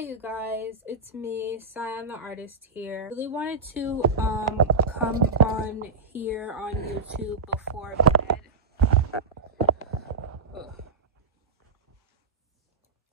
you guys, it's me, Sion the artist here. Really wanted to um come on here on YouTube before bed.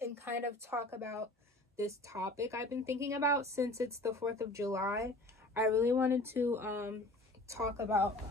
And kind of talk about this topic I've been thinking about since it's the 4th of July. I really wanted to um talk about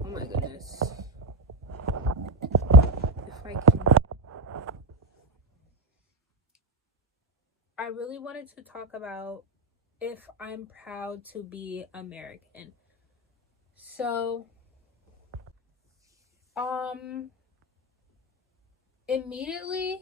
Oh my goodness. If I can I really wanted to talk about if I'm proud to be American. So um immediately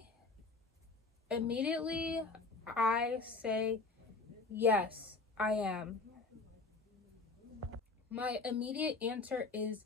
immediately I say yes, I am. My immediate answer is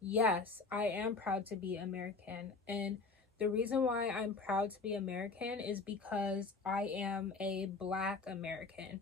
yes, I am proud to be American. And the reason why I'm proud to be American is because I am a black American.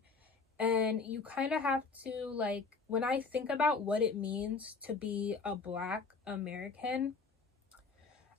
And you kind of have to, like, when I think about what it means to be a black American,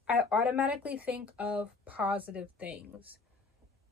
I automatically think of positive things.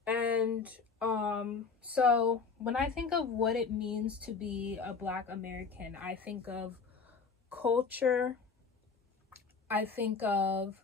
And um so when I think of what it means to be a black American, I think of culture, I think of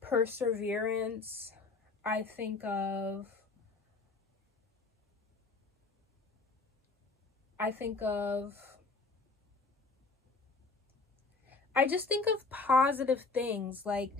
perseverance, I think of I think of I just think of positive things like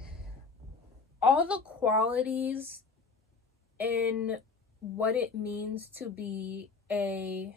all the qualities in what it means to be a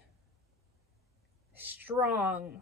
strong,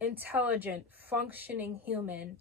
intelligent, functioning human.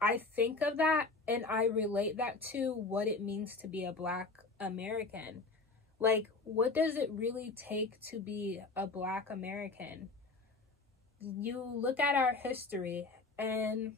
I think of that and I relate that to what it means to be a black American. Like, what does it really take to be a black American? You look at our history and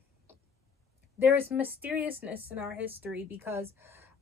there is mysteriousness in our history because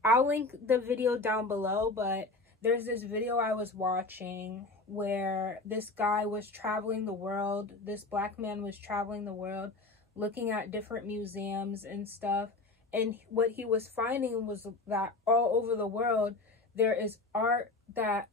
I'll link the video down below, but there's this video I was watching where this guy was traveling the world. This black man was traveling the world looking at different museums and stuff. And what he was finding was that all over the world, there is art that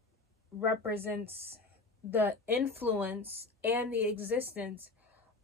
represents the influence and the existence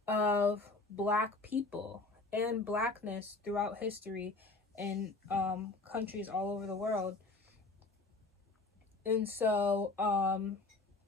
of black people and blackness throughout history in um, countries all over the world. And so, um,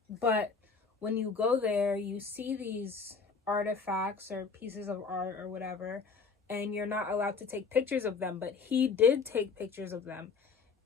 but when you go there, you see these artifacts or pieces of art or whatever, and you're not allowed to take pictures of them. But he did take pictures of them,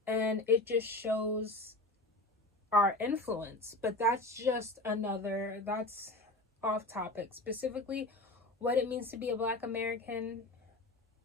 and it just shows our influence. But that's just another, that's off topic. Specifically, what it means to be a black American.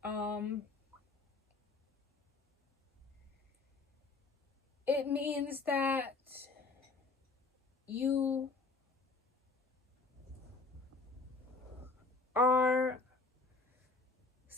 Um, it means that you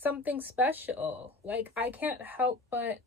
something special. Like, I can't help but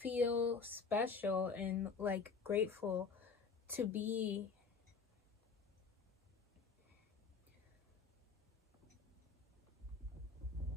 feel special and like grateful to be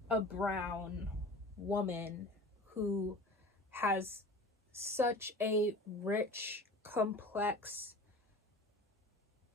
a brown woman who has such a rich, complex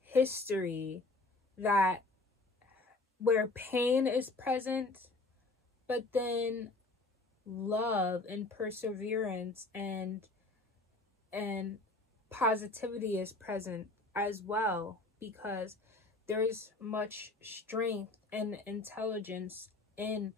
history that where pain is present, but then love and perseverance and and positivity is present as well because there's much strength and intelligence in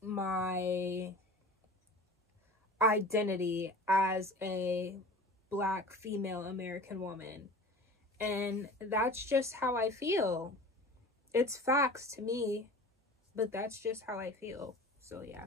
my identity as a black female American woman. And that's just how I feel. It's facts to me, but that's just how I feel. So, yeah.